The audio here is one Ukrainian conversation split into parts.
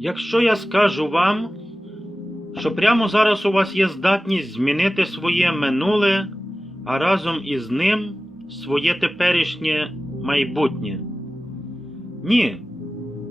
Якщо я скажу вам, що прямо зараз у вас є здатність змінити своє минуле, а разом із ним своє теперішнє майбутнє. Ні,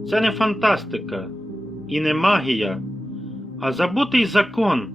це не фантастика і не магія, а забутий закон,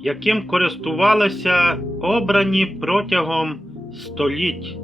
яким користувалися обрані протягом століть.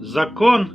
Закон,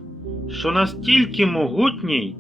що настільки могутній,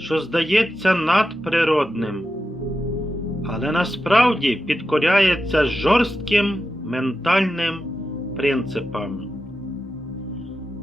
що здається надприродним, але насправді підкоряється жорстким ментальним принципам.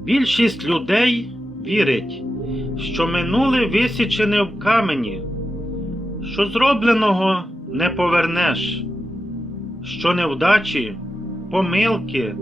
Більшість людей вірить, що минуле висічене в камені, що зробленого не повернеш, що невдачі, помилки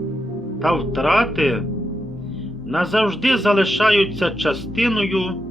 та втрати назавжди залишаються частиною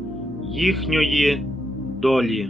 їхньої долі.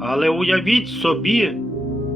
Але уявіть собі,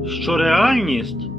що реальність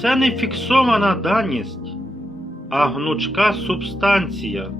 це не фіксована даність, а гнучка субстанція,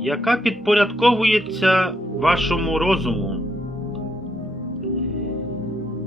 яка підпорядковується вашому розуму.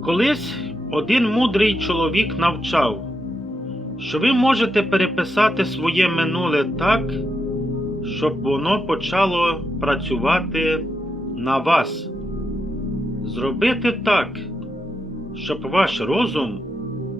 Колись один мудрий чоловік навчав, що ви можете переписати своє минуле так, щоб воно почало працювати на вас. Зробити так, щоб ваш розум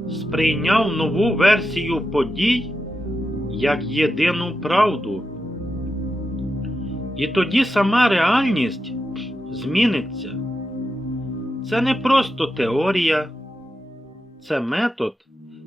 сприйняв нову версію подій як єдину правду. І тоді сама реальність зміниться. Це не просто теорія, це метод,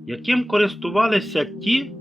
яким користувалися ті,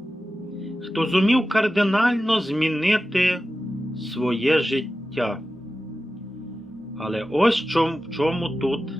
хто зумів кардинально змінити своє життя. Але ось чом, в чому тут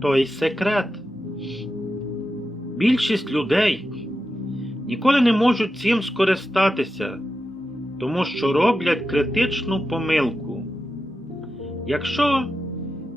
той секрет. Більшість людей ніколи не можуть цим скористатися, тому що роблять критичну помилку. Якщо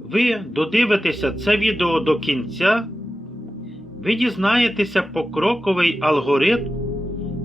ви додивитеся це відео до кінця, ви дізнаєтеся покроковий алгоритм,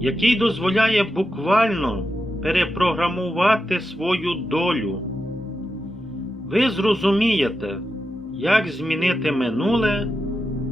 який дозволяє буквально перепрограмувати свою долю. Ви зрозумієте, як змінити минуле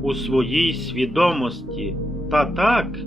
у своїй свідомості та так,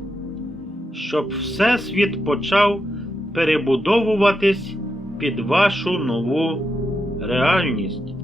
щоб Всесвіт почав перебудовуватись під вашу нову реальність.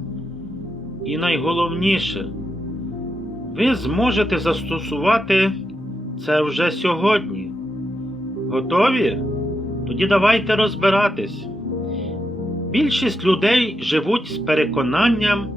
І найголовніше, ви зможете застосувати це вже сьогодні. Готові? Тоді давайте розбиратись. Більшість людей живуть з переконанням,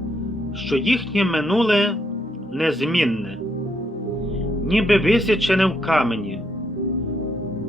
що їхнє минуле незмінне, ніби висічене в камені.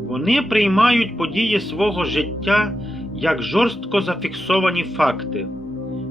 Вони приймають події свого життя як жорстко зафіксовані факти,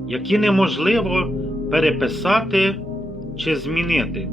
які неможливо переписати чи змінити.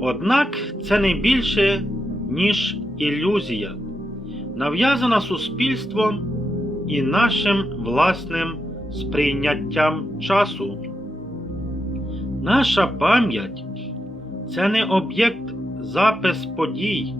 Однак це не більше, ніж ілюзія, нав'язана суспільством і нашим власним сприйняттям часу. Наша пам'ять це не об'єкт запис подій,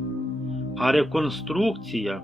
а реконструкція,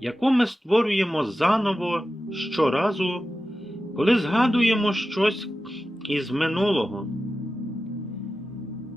яку ми створюємо заново щоразу, коли згадуємо щось із минулого.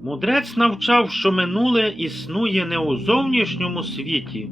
Мудрець навчав, що минуле існує не у зовнішньому світі,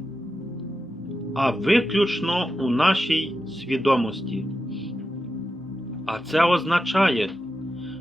а виключно у нашій свідомості. А це означає,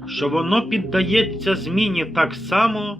що воно піддається зміні так само,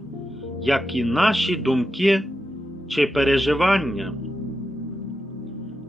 як і наші думки чи переживання.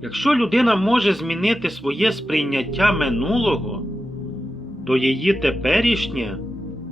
Якщо людина може змінити своє сприйняття минулого, то її теперішнє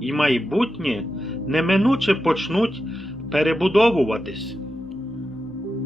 і майбутнє неминуче почнуть перебудовуватись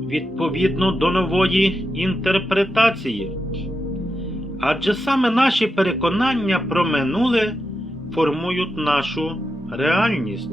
відповідно до нової інтерпретації. Адже саме наші переконання про минуле формують нашу реальність.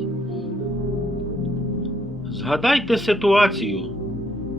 Згадайте ситуацію,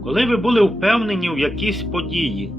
коли ви були впевнені в якійсь події,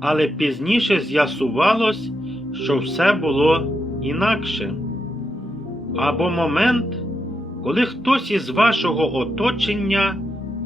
але пізніше з'ясувалось, що все було інакше. Або момент, коли хтось із вашого оточення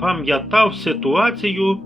пам'ятав ситуацію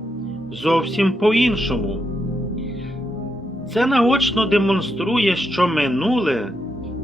зовсім по-іншому. Це наочно демонструє, що минуле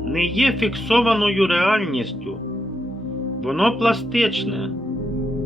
не є фіксованою реальністю, воно пластичне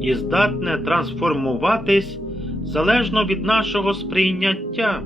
і здатне трансформуватись залежно від нашого сприйняття.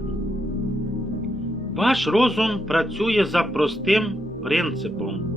Ваш розум працює за простим принципом.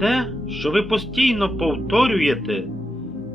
Те, що ви постійно повторюєте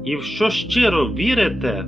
і в що щиро вірите,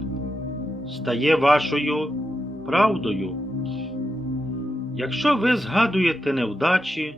стає вашою правдою. Якщо ви згадуєте невдачі,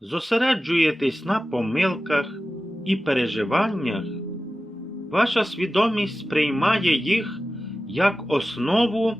зосереджуєтесь на помилках і переживаннях, ваша свідомість сприймає їх як основу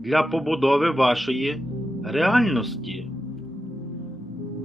для побудови вашої реальності.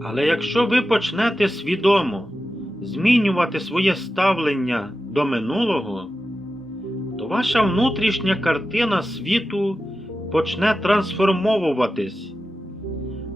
Але якщо ви почнете свідомо змінювати своє ставлення до минулого, то ваша внутрішня картина світу почне трансформовуватись,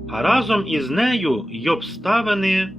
а разом із нею й обставини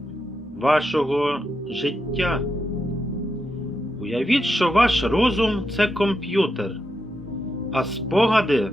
вашого життя. Уявіть, що ваш розум це комп'ютер, а спогади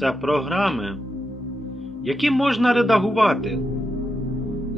це програми, які можна редагувати,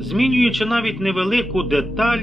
змінюючи навіть невелику деталь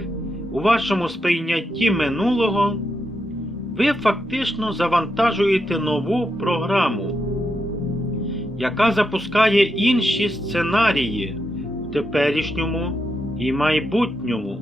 у вашому сприйнятті минулого, ви фактично завантажуєте нову програму, яка запускає інші сценарії в теперішньому і майбутньому.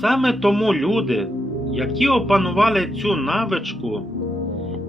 Саме тому люди, які опанували цю навичку,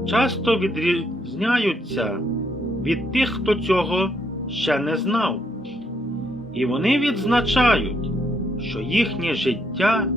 часто відрізняються від тих, хто цього ще не знав. І вони відзначають, що їхнє життя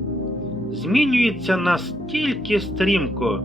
змінюється настільки стрімко,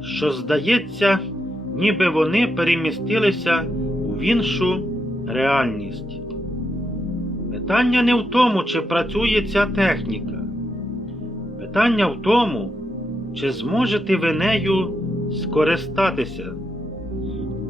що здається, ніби вони перемістилися в іншу реальність. Питання не в тому, чи працює ця техніка. Питання в тому, чи зможете ви нею скористатися,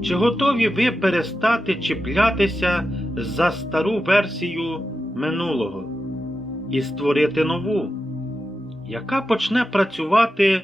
чи готові ви перестати чіплятися за стару версію минулого і створити нову, яка почне працювати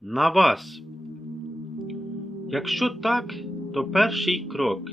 на вас. Якщо так, то перший крок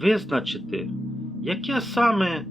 визначити, яке саме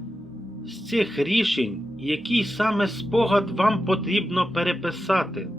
з цих рішень і який саме спогад вам потрібно переписати.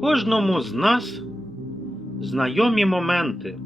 Кожному з нас знайомі моменти,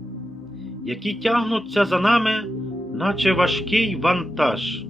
які тягнуться за нами, наче важкий вантаж.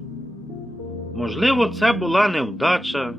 Можливо, це була невдача,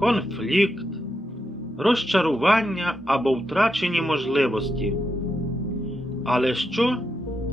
конфлікт, розчарування або втрачені можливості. Але що,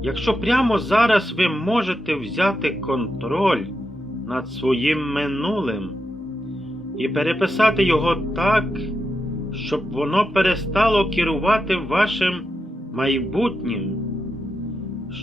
якщо прямо зараз ви можете взяти контроль над своїм минулим і переписати його так, щоб воно перестало керувати вашим майбутнім?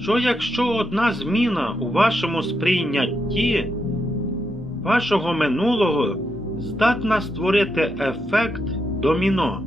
Що якщо одна зміна у вашому сприйнятті вашого минулого здатна створити ефект доміно,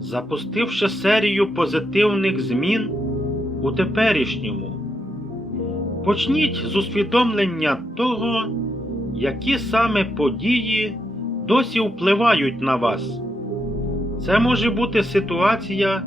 запустивши серію позитивних змін у теперішньому? Почніть з усвідомлення того, які саме події досі впливають на вас. Це може бути ситуація,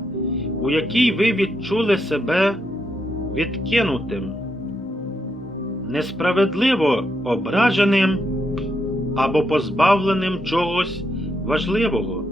у якій ви відчули себе відкинутим, несправедливо ображеним або позбавленим чогось важливого.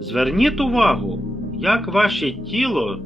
Зверніть увагу, як ваше тіло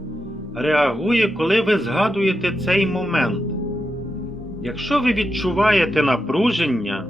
реагує, коли ви згадуєте цей момент. Якщо ви відчуваєте напруження,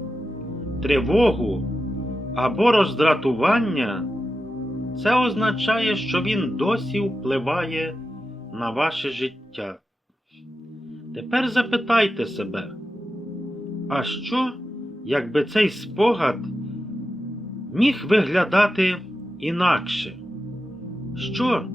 тривогу або роздратування, це означає, що він досі впливає на ваше життя. Тепер запитайте себе, а що, якби цей спогад міг виглядати інакше? Що,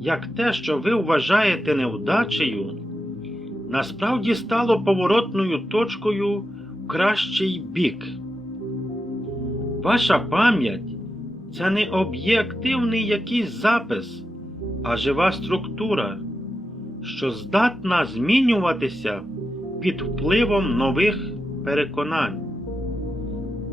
як те, що ви вважаєте невдачею, насправді стало поворотною точкою в кращий бік? Ваша пам'ять це не об'єктивний якийсь запис, а жива структура, що здатна змінюватися під впливом нових переконань.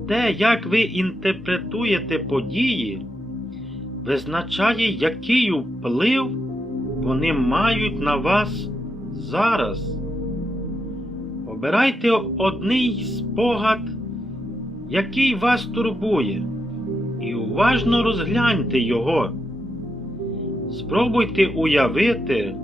Те, як ви інтерпретуєте події, визначає, який вплив вони мають на вас зараз. Обирайте одний спогад, який вас турбує, і уважно розгляньте його. Спробуйте уявити,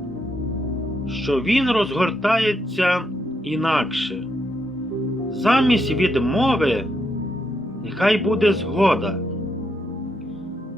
що він розгортається інакше. Замість відмови нехай буде згода.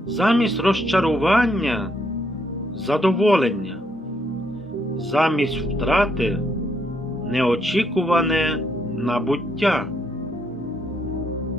Замість розчарування задоволення, замість втрати неочікуване набуття.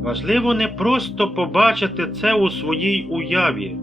Важливо не просто побачити це у своїй уяві,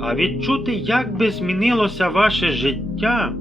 а відчути, як би змінилося ваше життя,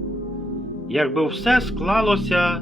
якби все склалося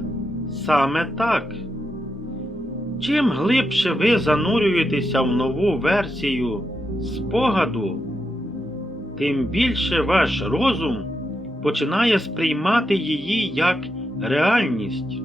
саме так. Чим глибше ви занурюєтеся в нову версію спогаду, тим більше ваш розум починає сприймати її як реальність.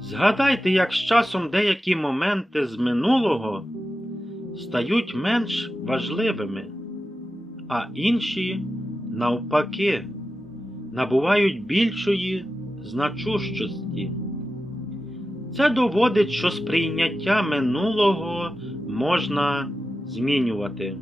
Згадайте, як з часом деякі моменти з минулого стають менш важливими, а інші, навпаки, набувають більшої значущості. Це доводить, що сприйняття минулого можна змінювати.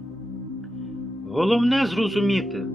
Головне зрозуміти,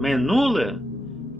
минуле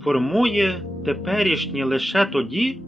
формує теперішнє лише тоді,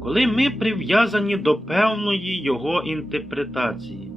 коли ми прив'язані до певної його інтерпретації.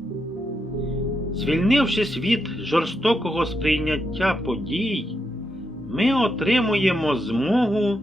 Звільнившись від жорстокого сприйняття подій, ми отримуємо змогу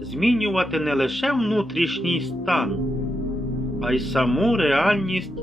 змінювати не лише внутрішній стан, а й саму реальність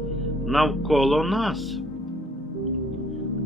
навколо нас.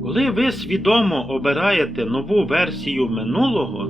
Коли ви свідомо обираєте нову версію минулого,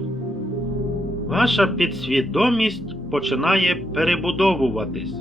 ваша підсвідомість починає перебудовуватись,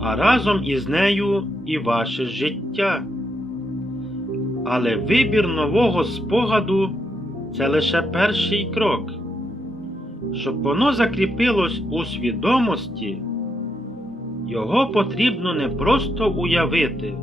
а разом із нею і ваше життя. Але вибір нового спогаду це лише перший крок. Щоб воно закріпилось у свідомості, його потрібно не просто уявити,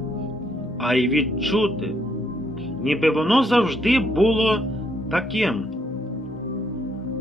а й відчути, ніби воно завжди було таким.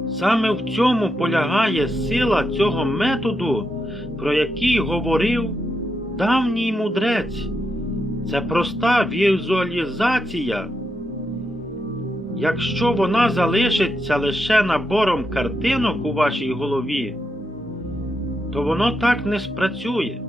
Саме в цьому полягає сила цього методу, про який говорив давній мудрець. Це проста візуалізація. Якщо вона залишиться лише набором картинок у вашій голові, то воно так не спрацює.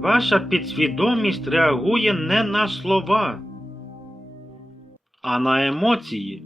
Ваша підсвідомість реагує не на слова, а на емоції.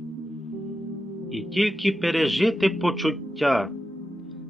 І тільки пережити почуття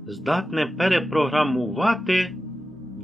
здатне перепрограмувати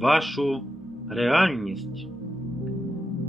вашу реальність.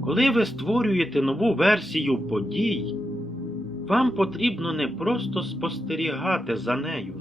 Коли ви створюєте нову версію подій, вам потрібно не просто спостерігати за нею,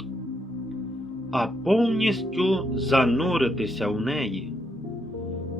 а повністю зануритися в неї.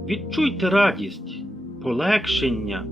Відчуйте радість, полегшення,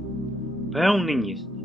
певненість,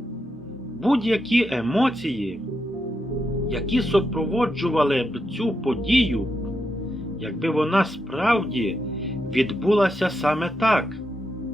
будь-які емоції, які супроводжували б цю подію, якби вона справді відбулася саме так,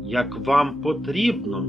як вам потрібно.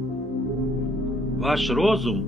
Ваш розум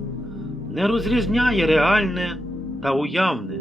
не розрізняє реальне та уявне.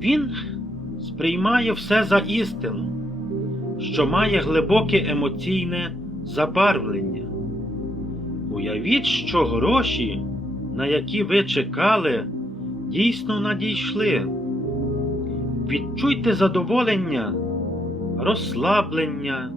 Він сприймає все за істину, що має глибоке емоційне забарвлення. Уявіть, що гроші, на які ви чекали, дійсно надійшли. Відчуйте задоволення, розслаблення,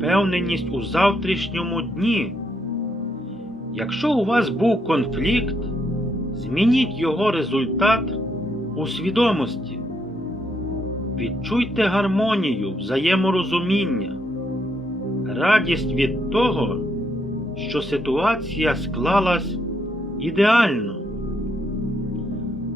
певненість у завтрашньому дні. Якщо у вас був конфлікт, змініть його результат у свідомості. Відчуйте гармонію, взаєморозуміння, радість від того, що ситуація склалась ідеально.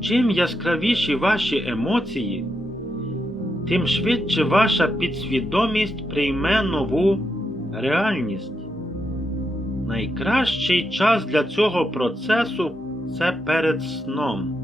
Чим яскравіші ваші емоції, тим швидше ваша підсвідомість прийме нову реальність. Найкращий час для цього процесу це перед сном.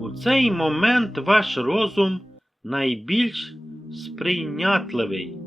У цей момент ваш розум найбільш сприйнятливий,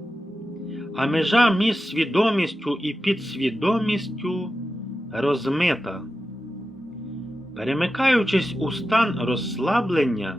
а межа між свідомістю і підсвідомістю розмита. Перемикаючись у стан розслаблення,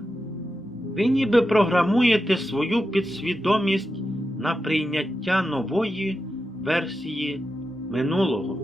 ви ніби програмуєте свою підсвідомість на прийняття нової версії минулого.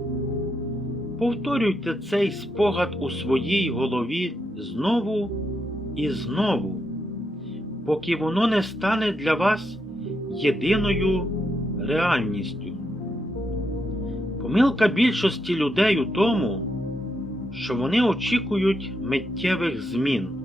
Повторюйте цей спогад у своїй голові знову і знову, поки воно не стане для вас єдиною реальністю. Помилка більшості людей у тому, що вони очікують миттєвих змін.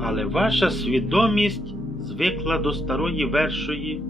Але ваша свідомість звикла до старої вершої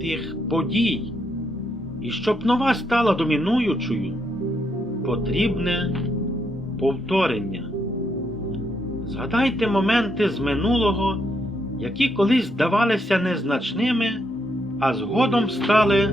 тих подій. І щоб нова стала домінуючою, потрібне повторення. Згадайте моменти з минулого, які колись здавалися незначними, а згодом стали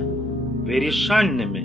вирішальними.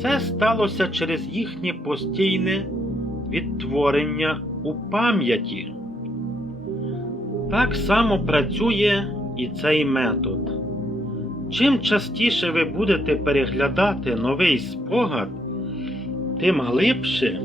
Це сталося через їхнє постійне відтворення у пам'яті. Так само працює і цей метод. Чим частіше ви будете переглядати новий спогад, тим глибше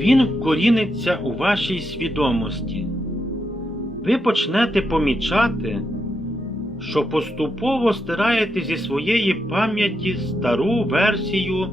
він вкоріниться у вашій свідомості. Ви почнете помічати, що поступово стираєте зі своєї пам'яті стару версію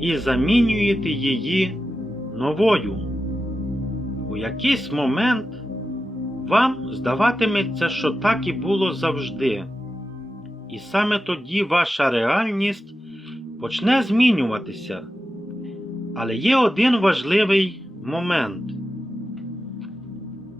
і замінюєте її новою. У якийсь момент вам здаватиметься, що так і було завжди. І саме тоді ваша реальність почне змінюватися. Але є один важливий момент.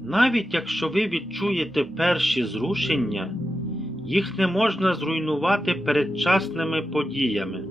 Навіть якщо ви відчуєте перші зрушення, їх не можна зруйнувати передчасними подіями.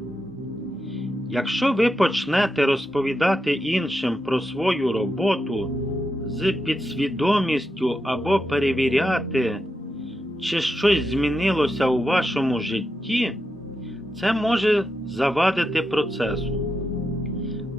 Якщо ви почнете розповідати іншим про свою роботу з підсвідомістю або перевіряти, чи щось змінилося у вашому житті, це може завадити процесу.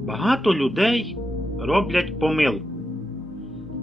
Багато людей роблять помилку,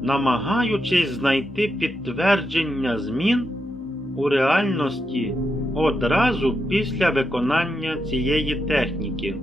намагаючись знайти підтвердження змін у реальності одразу після виконання цієї техніки.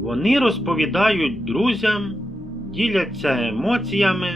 Вони розповідають друзям, діляться емоціями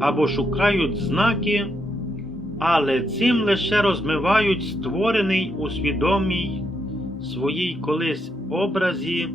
або шукають знаки, але цим лише розмивають створений у свідомій своїй колись образі,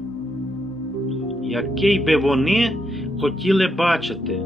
який би вони хотіли бачити.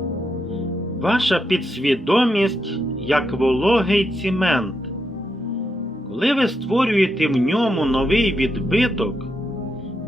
Ваша підсвідомість як вологий цемент. Коли ви створюєте в ньому новий відбиток,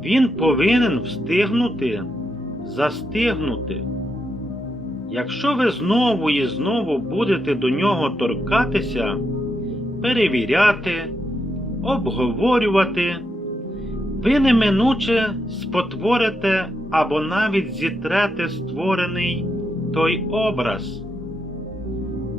він повинен встигнути застигнути. Якщо ви знову і знову будете до нього торкатися, перевіряти, обговорювати, ви неминуче спотворите або навіть зітрете створений той образ.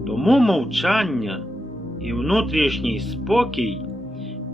Тому мовчання і внутрішній спокій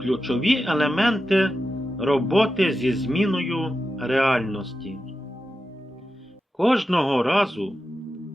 ключові елементи роботи зі зміною реальності. Кожного разу,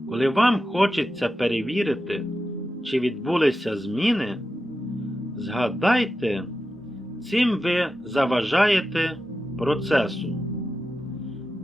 коли вам хочеться перевірити, чи відбулися зміни, згадайте, цим ви заважаєте процесу.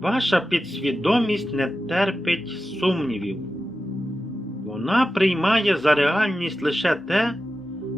Ваша підсвідомість не терпить сумнівів. Вона приймає за реальність лише те,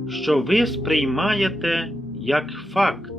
що ви сприймаєте як факт.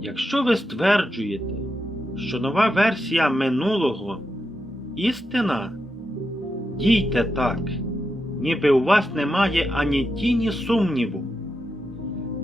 Якщо ви стверджуєте, що нова версія минулого істина, дійте так, ніби у вас немає ані тіні сумніву.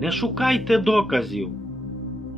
Не шукайте доказів,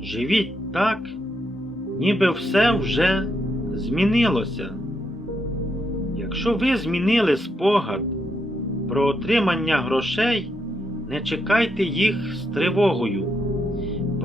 живіть так, ніби все вже змінилося. Якщо ви змінили спогад про отримання грошей, не чекайте їх з тривогою.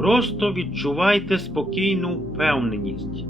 Просто відчувайте спокійну впевненість,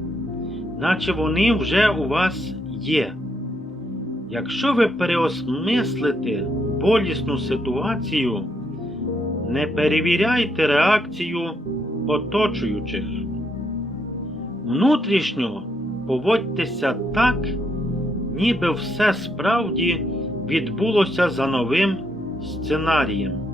наче вони вже у вас є. Якщо ви переосмислите болісну ситуацію, не перевіряйте реакцію оточуючих. Внутрішньо поводьтеся так, ніби все справді відбулося за новим сценарієм.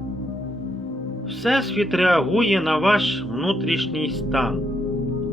Всесвіт реагує на ваш внутрішній стан,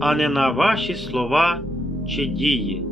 а не на ваші слова чи дії.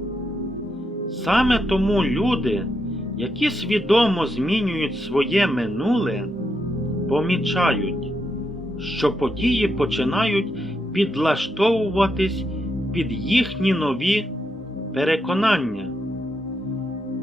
Саме тому люди, які свідомо змінюють своє минуле, помічають, що події починають підлаштовуватись під їхні нові переконання.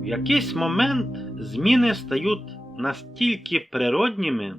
В якийсь момент зміни стають настільки природніми,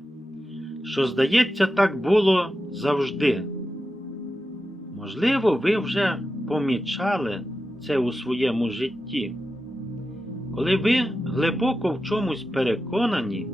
що, здається, так було завжди. Можливо, ви вже помічали це у своєму житті. Коли ви глибоко в чомусь переконані,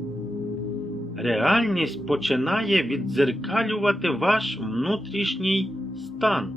реальність починає віддзеркалювати ваш внутрішній стан.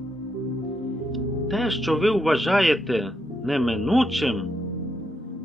Те, що ви вважаєте неминучим,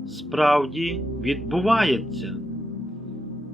справді відбувається.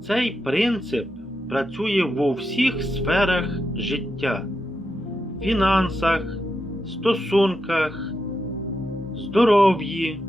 Цей принцип працює во всіх сферах життя, фінансах, стосунках, здоров'ї.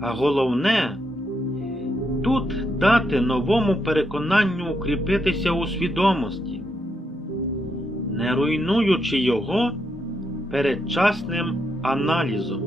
А головне, тут дати новому переконанню укріпитися у свідомості, не руйнуючи його передчасним аналізом.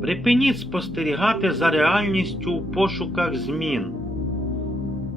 Припиніть спостерігати за реальністю у пошуках змін.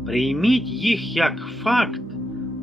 Прийміть їх як факт,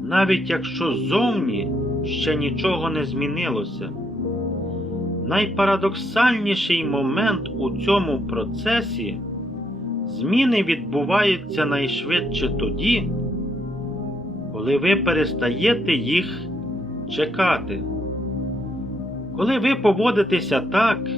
навіть якщо зовні ще нічого не змінилося. Найпарадоксальніший момент у цьому процесі зміни відбуваються найшвидше тоді, коли ви перестаєте їх чекати. Коли ви поводитеся так,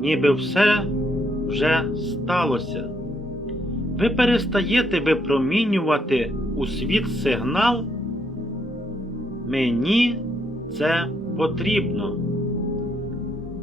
ніби все вже сталося, ви перестаєте випромінювати у світ сигнал Мені це потрібно.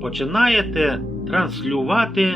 Починаєте транслювати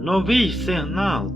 новий сигнал.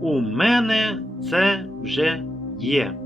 У мене це вже є.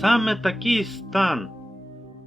Саме такий стан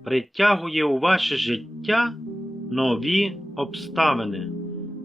притягує у ваше життя нові обставини,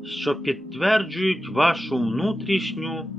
що підтверджують вашу внутрішню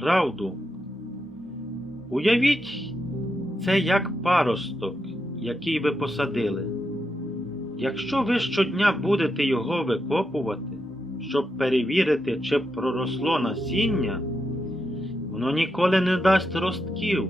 правду. Уявіть це як паросток, який ви посадили. Якщо ви щодня будете його викопувати, щоб перевірити, чи проросло насіння, воно ніколи не дасть ростків.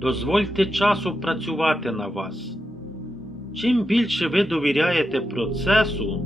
Дозвольте часу працювати на вас. Чим більше ви довіряєте процесу,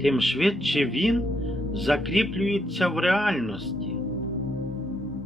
тим швидше він закріплюється в реальності.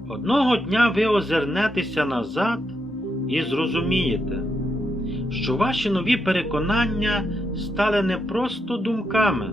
Одного дня ви озирнетеся назад і зрозумієте, що ваші нові переконання стали не просто думками,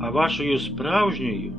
а вашою справжньою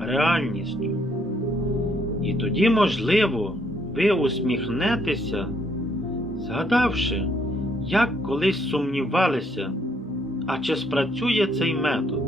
реальністю. І тоді, можливо, ви усміхнетеся, згадавши, як колись сумнівалися, а чи спрацює цей метод.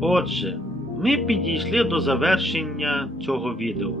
Отже, ми підійшли до завершення цього відео.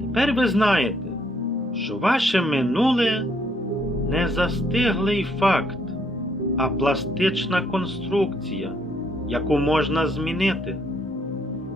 Тепер ви знаєте, що ваше минуле не застиглий факт, а пластична конструкція, яку можна змінити.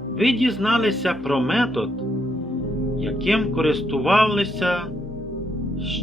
Ви дізналися про метод, яким користувалися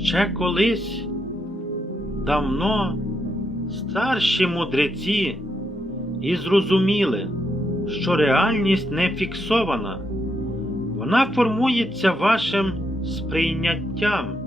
ще колись давно старші мудреці і зрозуміли, що реальність не фіксована, вона формується вашим сприйняттям.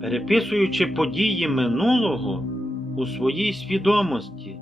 Переписуючи події минулого у своїй свідомості,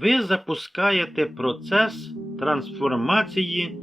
ви запускаєте процес трансформації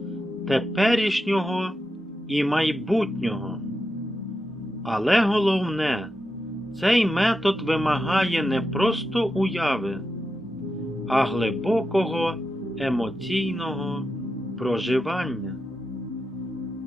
теперішнього і майбутнього. Але головне, цей метод вимагає не просто уяви, а глибокого емоційного проживання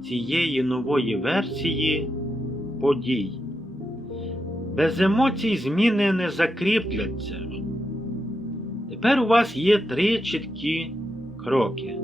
цієї нової версії подій. Без емоцій зміни не закріпляться. Тепер у вас є три чіткі кроки.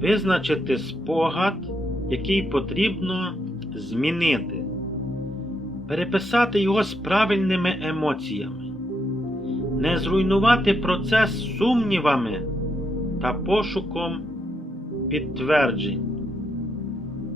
Визначити спогад, який потрібно змінити, переписати його з правильними емоціями, не зруйнувати процес сумнівами та пошуком підтверджень.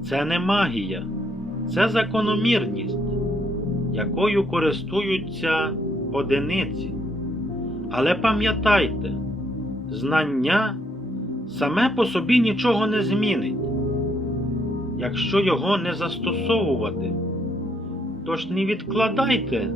Це не магія, це закономірність, якою користуються одиниці. Але пам'ятайте, знання саме по собі нічого не змінить, якщо його не застосовувати. Тож не відкладайте,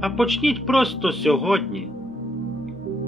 а почніть просто сьогодні.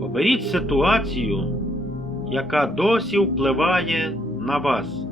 Оберіть ситуацію, яка досі впливає на вас,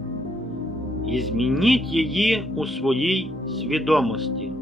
і змініть її у своїй свідомості.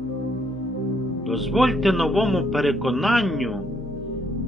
Дозвольте новому переконанню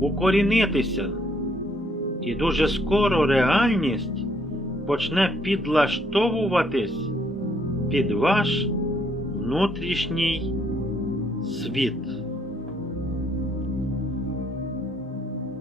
укорінитися, і дуже скоро реальність почне підлаштовуватись під ваш внутрішній світ.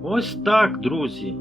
Ось так, друзі.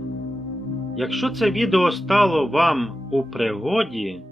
Якщо це відео стало вам у пригоді,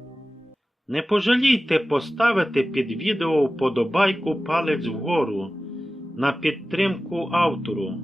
не пожалійте поставити під відео вподобайку палець вгору на підтримку автору.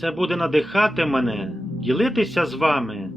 Це буде надихати мене ділитися з вами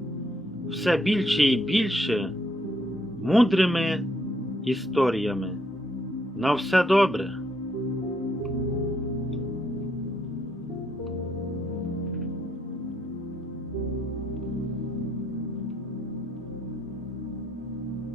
все більше і більше мудрими історіями. На все добре!